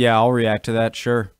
Yeah, I'll react to that, sure.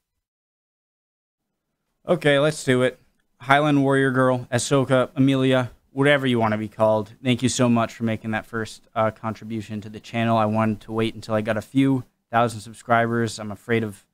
Okay, let's do it. Highland Warrior Girl, Ahsoka, Amelia, whatever you want to be called. Thank you so much for making that first uh, contribution to the channel. I wanted to wait until I got a few thousand subscribers. I'm afraid of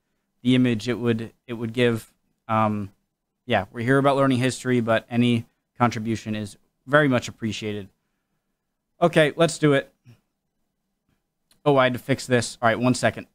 the image it would it would give. Um, yeah, we're here about learning history, but any contribution is very much appreciated. Okay, let's do it. Oh, I had to fix this. All right, one second.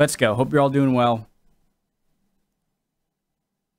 Let's go. Hope you're all doing well.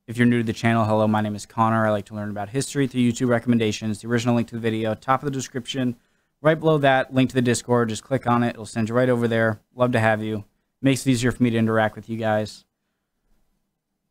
If you're new to the channel, hello, my name is Connor. I like to learn about history through YouTube recommendations. The original link to the video, top of the description. Right below that, link to the Discord. Just click on it. It'll send you right over there. Love to have you. Makes it easier for me to interact with you guys.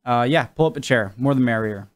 Uh, yeah, pull up a chair. More the merrier.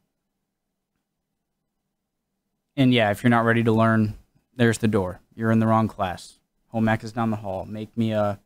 And yeah, if you're not ready to learn, there's the door. You're in the wrong class. Home is down the hall. Make me a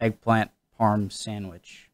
eggplant parm sandwich.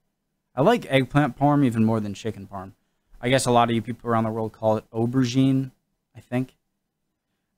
I like eggplant parm even more than chicken parm. I guess a lot of you people around the world call it aubergine, I think.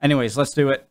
Anyways, let's do it.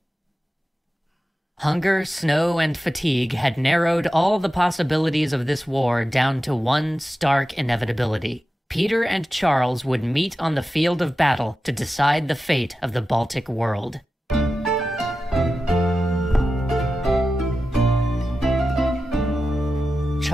Hunger, snow, and fatigue had narrowed all the possibilities of this war down to one stark inevitability. Peter and Charles would meet on the field of battle to decide the fate of the Baltic world.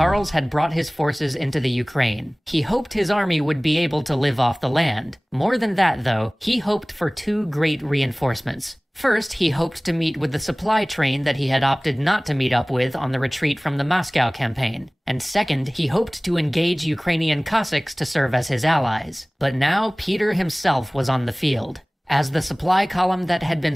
Charles had brought his forces into the Ukraine. He hoped his army would be able to live off the land. More than that, though, he hoped for two great reinforcements. First, he hoped to meet with the supply train that he had opted not to meet up with on the retreat from the Moscow campaign. And second, he hoped to engage Ukrainian Cossacks to serve as his allies. But now Peter himself was on the field. As the supply column that had been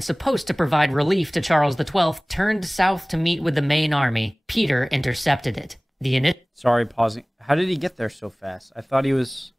supposed to provide relief to Charles XII turned south to meet with the main army, Peter intercepted it. The init- Sorry, pausing. How did he get there so fast? I thought he was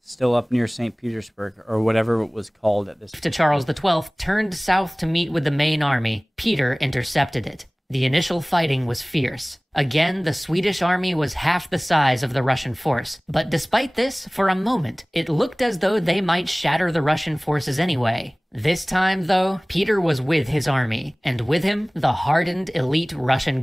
still up near St. Petersburg or whatever it was called at this. to Charles XII turned south to meet with the main army. Peter intercepted it. The initial fighting was fierce. Again, the Swedish army was half the size of the Russian force. But despite this, for a moment, it looked as though they might shatter the Russian forces anyway. This time, though, Peter was with his army, and with him, the hardened elite Russian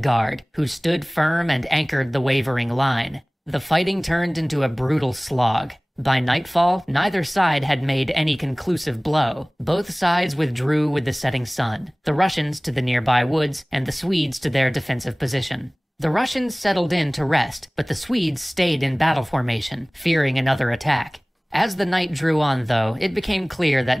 guard, who stood firm and anchored the wavering line. The fighting turned into a brutal slog. By nightfall, neither side had made any conclusive blow. Both sides withdrew with the setting sun, the Russians to the nearby woods, and the Swedes to their defensive position. The Russians settled in to rest, but the Swedes stayed in battle formation, fearing another attack. As the night drew on, though, it became clear that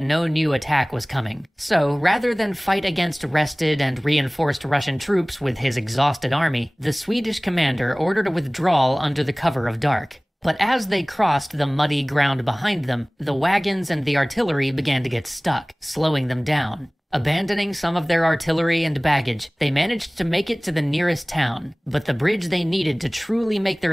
no new attack was coming. So, rather than fight against rested and reinforced Russian troops with his exhausted army, the Swedish commander ordered a withdrawal under the cover of dark. But as they crossed the muddy ground behind them, the wagons and the artillery began to get stuck, slowing them down. Abandoning some of their artillery and baggage, they managed to make it to the nearest town, but the bridge they needed to truly make their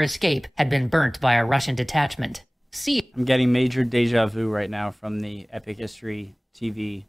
escape had been burnt by a Russian detachment. See, I'm getting major deja vu right now from the Epic History TV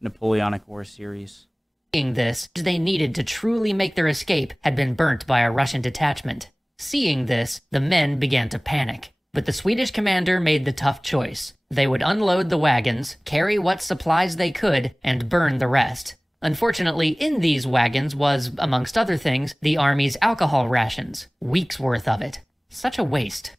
Napoleonic War series. Seeing this, they needed to truly make their escape had been burnt by a Russian detachment. Seeing this, the men began to panic. But the Swedish commander made the tough choice. They would unload the wagons, carry what supplies they could, and burn the rest. Unfortunately, in these wagons was, amongst other things, the army's alcohol rations, weeks worth of it. Such a waste.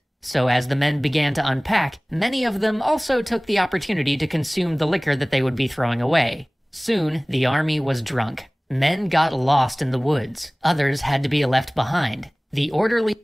So, as the men began to unpack, many of them also took the opportunity to consume the liquor that they would be throwing away. Soon, the army was drunk. Men got lost in the woods. Others had to be left behind. The orderly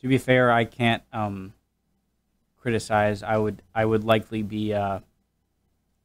To be fair, I can't um, criticize. I would I would likely be uh,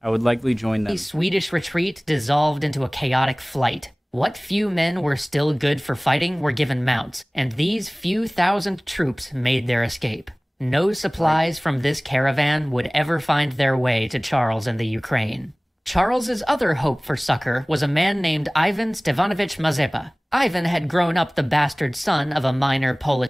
I would likely join them. The Swedish retreat dissolved into a chaotic flight. What few men were still good for fighting were given mounts, and these few thousand troops made their escape. No supplies from this caravan would ever find their way to Charles and the Ukraine. Charles's other hope for succor was a man named Ivan Stepanovich Mazepa. Ivan had grown up the bastard son of a minor Polish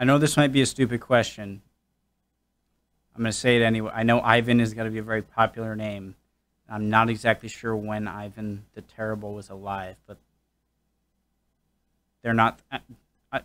I know this might be a stupid question. I'm going to say it anyway. I know Ivan is going to be a very popular name. I'm not exactly sure when Ivan the Terrible was alive, but they're not. I, I,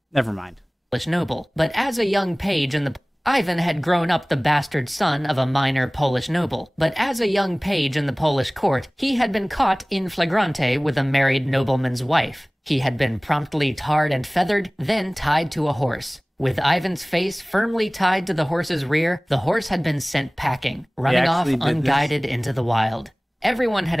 never mind. Polish noble, but as a young page in the Ivan had grown up the bastard son of a minor Polish noble, but as a young page in the Polish court, he had been caught in flagrante with a married nobleman's wife. He had been promptly tarred and feathered, then tied to a horse. With Ivan's face firmly tied to the horse's rear, the horse had been sent packing, running off did this? unguided into the wild. Everyone had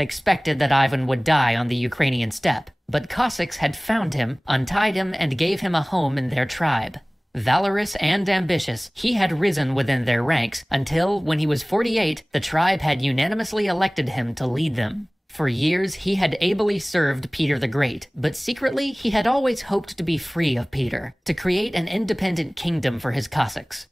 expected that Ivan would die on the Ukrainian steppe, but Cossacks had found him, untied him, and gave him a home in their tribe. Valorous and ambitious, he had risen within their ranks until, when he was 48, the tribe had unanimously elected him to lead them. For years, he had ably served Peter the Great, but secretly, he had always hoped to be free of Peter, to create an independent kingdom for his Cossacks.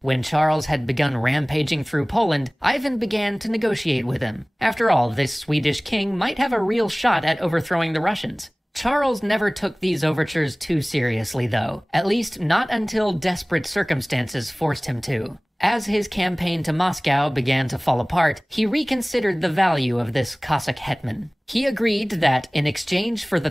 When Charles had begun rampaging through Poland, Ivan began to negotiate with him. After all, this Swedish king might have a real shot at overthrowing the Russians. Charles never took these overtures too seriously, though, at least not until desperate circumstances forced him to. As his campaign to Moscow began to fall apart, he reconsidered the value of this Cossack hetman. He agreed that, in exchange for the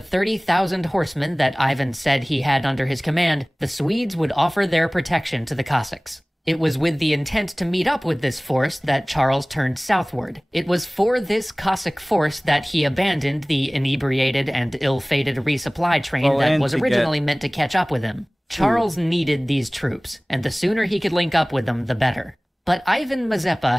30,000 horsemen that Ivan said he had under his command, the Swedes would offer their protection to the Cossacks. It was with the intent to meet up with this force that Charles turned southward. It was for this Cossack force that he abandoned the inebriated and ill fated resupply train that was to get- originally meant to catch up with him. Charles needed these troops, and the sooner he could link up with them, the better. But Ivan Mazeppa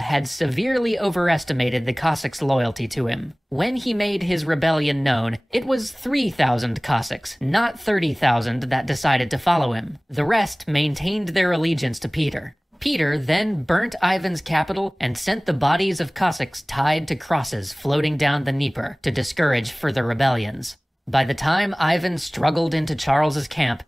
had severely overestimated the Cossacks' loyalty to him. When he made his rebellion known, it was 3,000 Cossacks, not 30,000, that decided to follow him. The rest maintained their allegiance to Peter. Peter then burnt Ivan's capital and sent the bodies of Cossacks tied to crosses floating down the Dnieper to discourage further rebellions. By the time Ivan struggled into Charles's camp,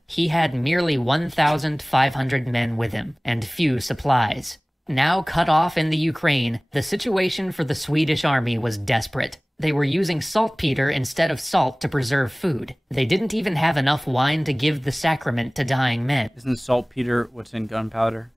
he had merely 1,500 men with him and few supplies. Now cut off in the Ukraine, the situation for the Swedish army was desperate. They were using saltpeter instead of salt to preserve food. They didn't even have enough wine to give the sacrament to dying men. Isn't saltpeter what's in gunpowder?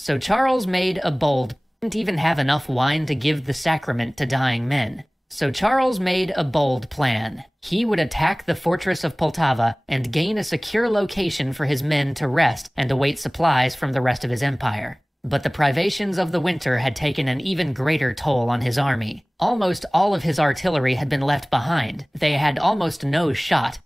So Charles made a bold didn't even have enough wine to give the sacrament to dying men. So Charles made a bold plan. He would attack the fortress of Poltava and gain a secure location for his men to rest and await supplies from the rest of his empire. But the privations of the winter had taken an even greater toll on his army. Almost all of his artillery had been left behind. They had almost no shot,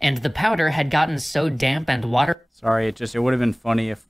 and the powder had gotten so damp and water Sorry, it just it would have been funny if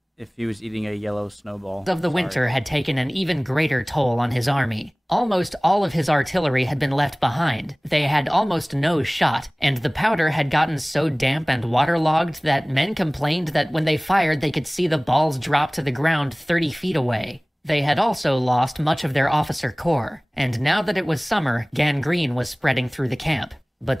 if he was eating a yellow snowball. of the Sorry. winter had taken an even greater toll on his army. Almost all of his artillery had been left behind. They had almost no shot, and the powder had gotten so damp and waterlogged that men complained that when they fired they could see the balls drop to the ground 30 feet away. They had also lost much of their officer corps, and now that it was summer, gangrene was spreading through the camp. But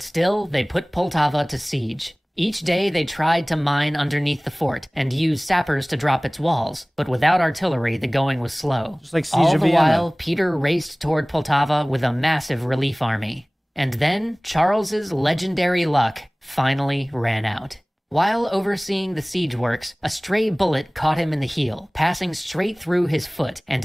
still, they put Poltava to siege. Each day they tried to mine underneath the fort and use sappers to drop its walls, but without artillery the going was slow. Just like Siege All of the Vienna. while, Peter raced toward Poltava with a massive relief army. And then Charles's legendary luck finally ran out. While overseeing the siege works, a stray bullet caught him in the heel, passing straight through his foot and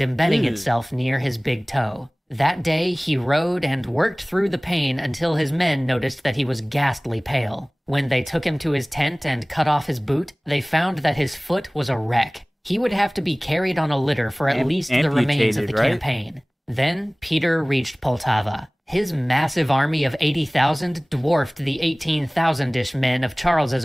embedding Ew. itself near his big toe. That day, he rode and worked through the pain until his men noticed that he was ghastly pale. When they took him to his tent and cut off his boot, they found that his foot was a wreck. He would have to be carried on a litter for at Am- least the remains of the right? campaign. Then Peter reached Poltava. His massive army of 80,000 dwarfed the 18,000 ish men of Charles's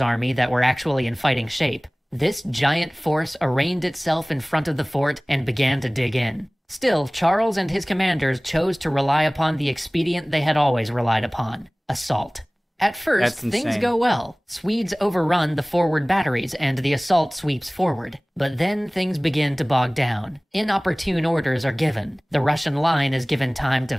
army that were actually in fighting shape. This giant force arraigned itself in front of the fort and began to dig in. Still, Charles and his commanders chose to rely upon the expedient they had always relied upon assault. At first, things go well. Swedes overrun the forward batteries and the assault sweeps forward. But then things begin to bog down. Inopportune orders are given. The Russian line is given time to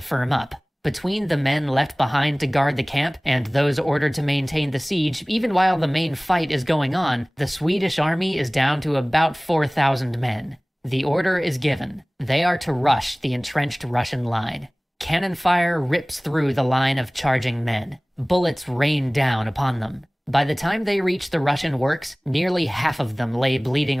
firm up. Between the men left behind to guard the camp and those ordered to maintain the siege, even while the main fight is going on, the Swedish army is down to about 4,000 men. The order is given. They are to rush the entrenched Russian line. Cannon fire rips through the line of charging men. Bullets rain down upon them. By the time they reach the Russian works, nearly half of them lay bleeding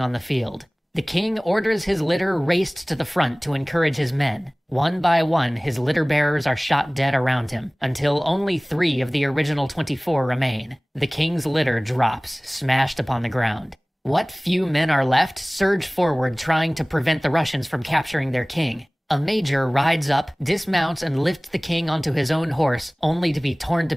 on the field. The king orders his litter raced to the front to encourage his men. One by one, his litter bearers are shot dead around him, until only three of the original 24 remain. The king's litter drops, smashed upon the ground. What few men are left surge forward trying to prevent the Russians from capturing their king. A major rides up, dismounts, and lifts the king onto his own horse, only to be torn to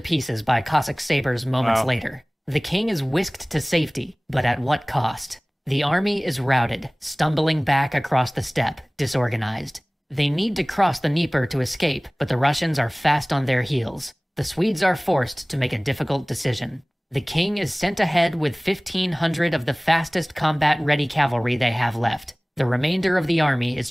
pieces by Cossack sabers moments Wow. later. The king is whisked to safety, but at what cost? The army is routed, stumbling back across the steppe, disorganized. They need to cross the Dnieper to escape, but the Russians are fast on their heels. The Swedes are forced to make a difficult decision. The king is sent ahead with 1,500 of the fastest combat ready cavalry they have left. The remainder of the army is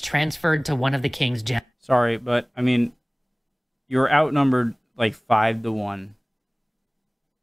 transferred to one of the king's generals. Sorry, but I mean, you're outnumbered like five to one.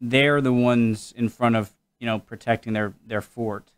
They're the ones in front of you know protecting their their fort,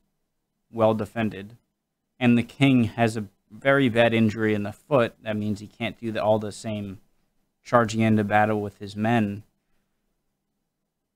well defended, and the king has a very bad injury in the foot. That means he can't do the, all the same charging into battle with his men.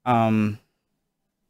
Um,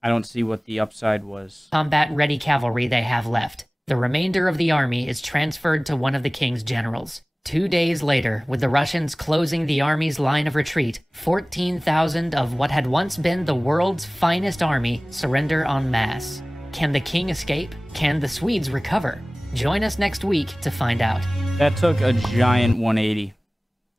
I don't see what the upside was. combat ready cavalry they have left. The remainder of the army is transferred to one of the king's generals. Two days later, with the Russians closing the army's line of retreat, 14,000 of what had once been the world's finest army surrender en masse. Can the king escape? Can the Swedes recover? Join us next week to find out. That took a giant 180.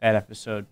That episode.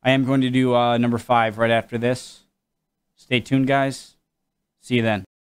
I am going to do uh, number five right after this. Stay tuned, guys. See you then.